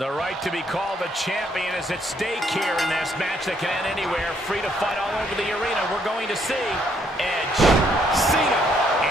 The right to be called a champion is at stake here in this match that can end anywhere. Free to fight all over the arena. We're going to see Edge, Cena,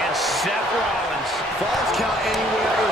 and Seth Rollins. Falls count anywhere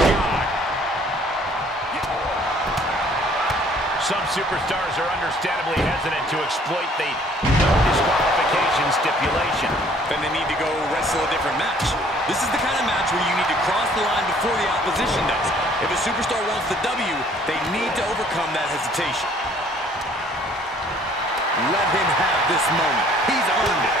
Let him have this moment. He's earned it.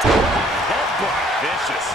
Headbutt. Vicious.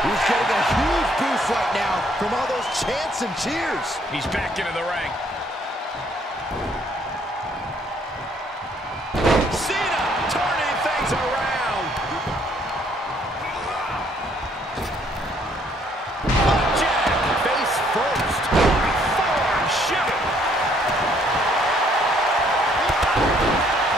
He's getting a huge boost right now from all those chants and cheers. He's back into the ring.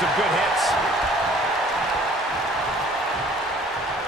Some good hits.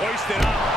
Hoisted up.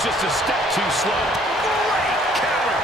Just a step too slow. Great counter.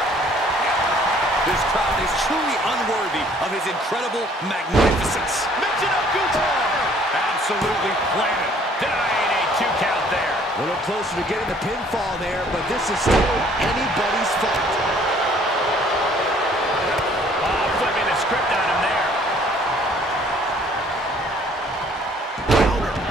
This crowd is truly unworthy of his incredible magnificence. Michinoku. Absolutely planted. Denying a two count there. A little closer to getting the pinfall there, but this is still anybody's fight. Oh, flipping the script on him there.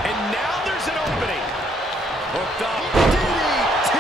And now there's an opening. Hooked up. DDT.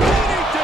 DDT.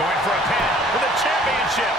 Going for a pin for the championship.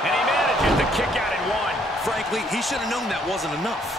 And he manages to kick out in one. Frankly, he should have known that wasn't enough.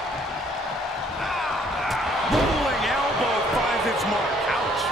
Rolling elbow finds its mark. Ouch.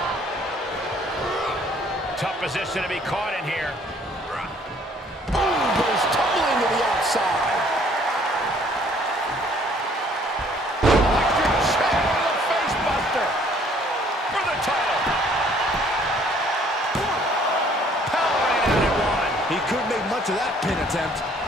Tough position to be caught in here. Boom goes tumbling to the outside. Electric chair to the face buster. For the title. Powering out at one. He couldn't make much of that pin attempt.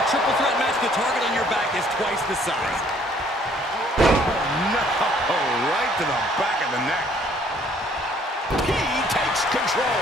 A triple threat match, the target on your back is twice the size. Oh, no, right to the back of the neck. He takes control.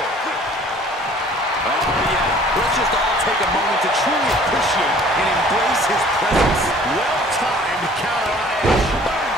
Oh, yeah. Let's just all take a moment to truly appreciate and embrace his presence. Well-timed counter on Edge. Boom.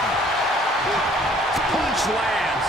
Punch lands.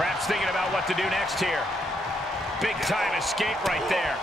Perhaps thinking about what to do next here. Big time escape right there.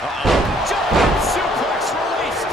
Uh-oh. Jumping suplex released.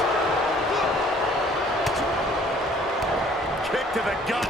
Kick to the gut.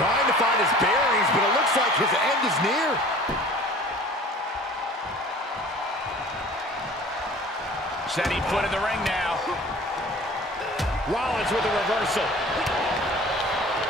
Trying to find his bearings, but it looks like his end is near. Setting foot in the ring now. Rollins with a reversal.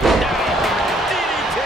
DDT.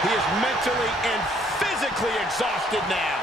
He is mentally and physically exhausted now.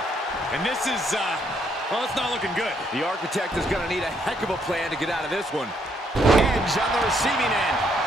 And this is, uh, well, it's not looking good. The Architect is going to need a heck of a plan to get out of this one. Edge on the receiving end.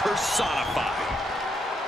Poise personified.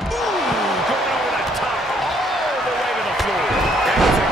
Going over the top, all the way to the floor. That's a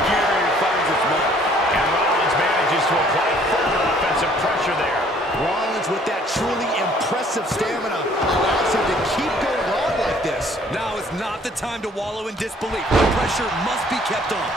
finds its mark. And Rollins manages to apply further offensive pressure there. Rollins with that truly impressive stamina allows him to keep going on like this. Now is not the time to wallow in disbelief. The pressure must be kept on.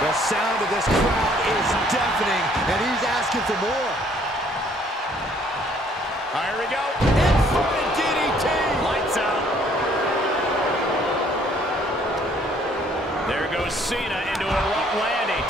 The sound of this crowd is deafening, and he's asking for more. Here we go. Cena into a rough landing.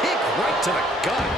Kick right to the gut.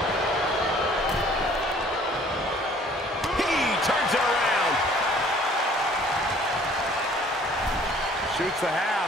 He turns it around. Shoots the half.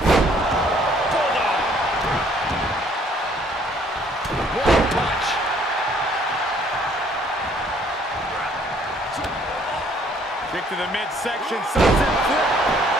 To the midsection. Sunset flip.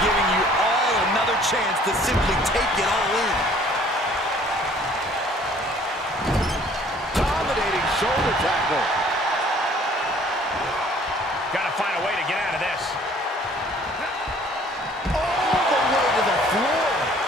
Giving you all another chance to simply take it all in. Dominating shoulder tackle. Got to find a way to get out of this. All the way to the floor.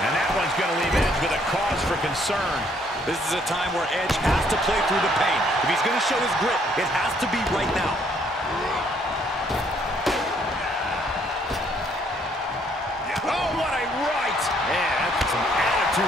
And that one's going to leave Edge with a cause for concern. This is a time where Edge has to play through the pain. If he's going to show his grit, it has to be right now.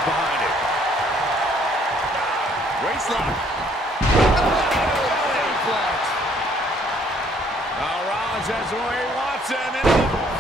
Behind it. Waistlock. Oh, Rollins has where he wants him,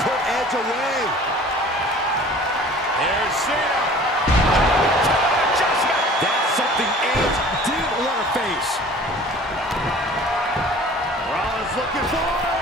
put Edge away. Here's Cena. Adjustment. That's something Edge didn't want to face. Rollins looking for it.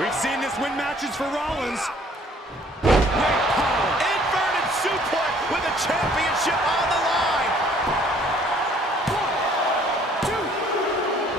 We've seen this win matches for Rollins. Inverted suplex with a championship on the line.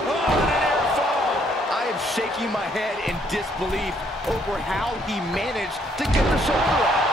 Oh, and an air fall. I am shaking my head in disbelief over how he managed to get the shoulder up.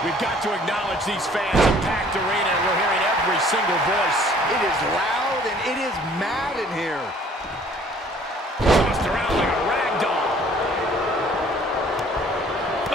We've got to acknowledge these fans. A packed arena, and we're hearing every single voice. It is loud and it is mad in here. Tossed around like a rag doll.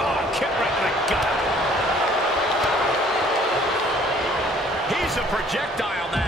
Oh, kick right to the gut. He's a projectile now.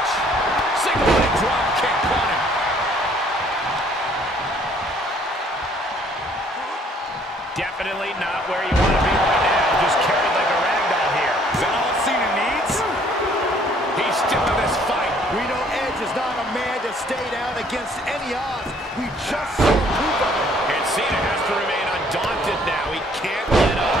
Can't let up.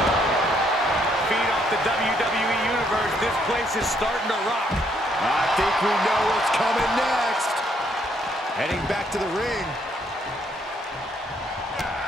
Feed off the WWE Universe. This place is starting to rock. I think we know what's coming next. Heading back to the ring.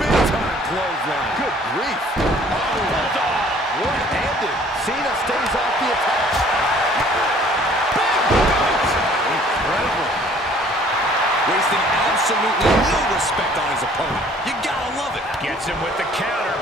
Big time clothesline. Good grief. Oh, bulldog. One-handed. Cena stays off the attack. Incredible. Wasting absolutely no respect on his opponent. You gotta love it. Gets him with the counter.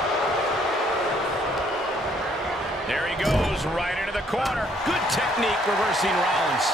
Right into the corner. Good technique reversing Rollins.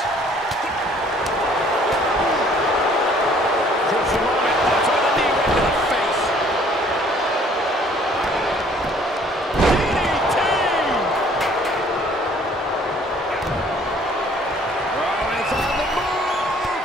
Crucial moment. That's with a knee right to the face. DDT! Rollins on the move.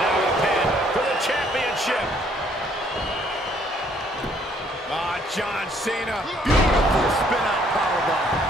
Now a pin for the championship. Ah, John Cena. Beautiful spin-out powerbomb.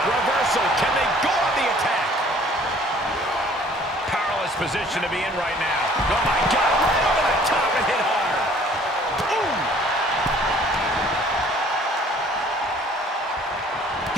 Reversal. Can they go on the attack? Powerless position to be in right now. Oh, my God. Right over the top and hit hard. Boom.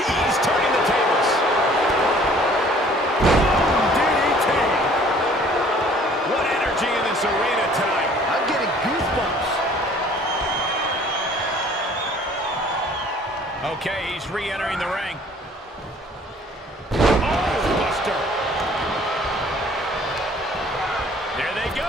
He's turning the tables. Boom. DDT. What energy in this arena tonight. I'm getting goosebumps. Okay, he's re-entering the ring. Oh, Buster. There they go.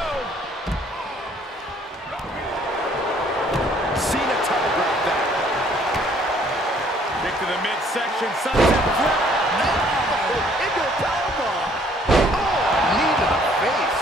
Cena telegraphed that. Kick to the midsection. Sunset flip. Oh, into a powerbomb. Oh, knee to the face.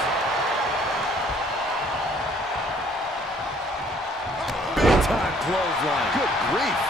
Big time clothesline. Good grief.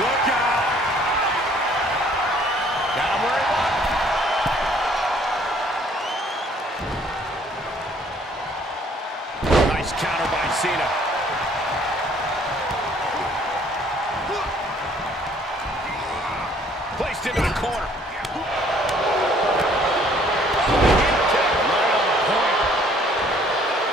Look out.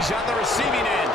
Huge on the receiving end.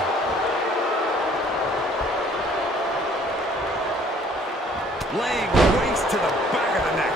Laying waste to the back of the neck.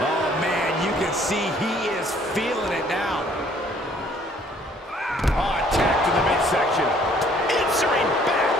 Oh, man, you can see he is feeling it now. Oh, attack to the midsection. Answering back.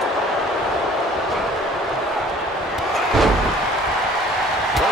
The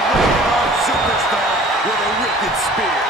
superstar with a wicked spear.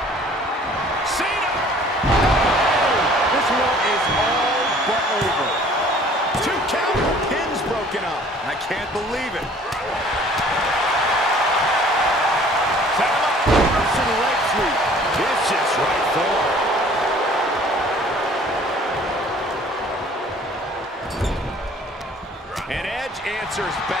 answers back.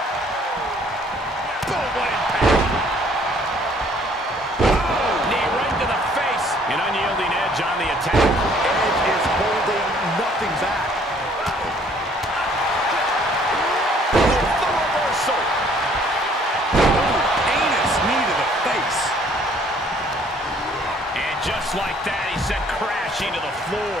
to the floor.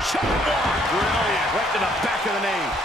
Shot block. Brilliant. Right to the back of the knee.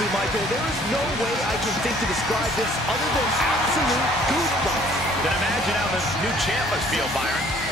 Honestly, Michael, there is no way I can think to describe this other than absolute goosebumps. Then imagine how the new champ must feel, Byron.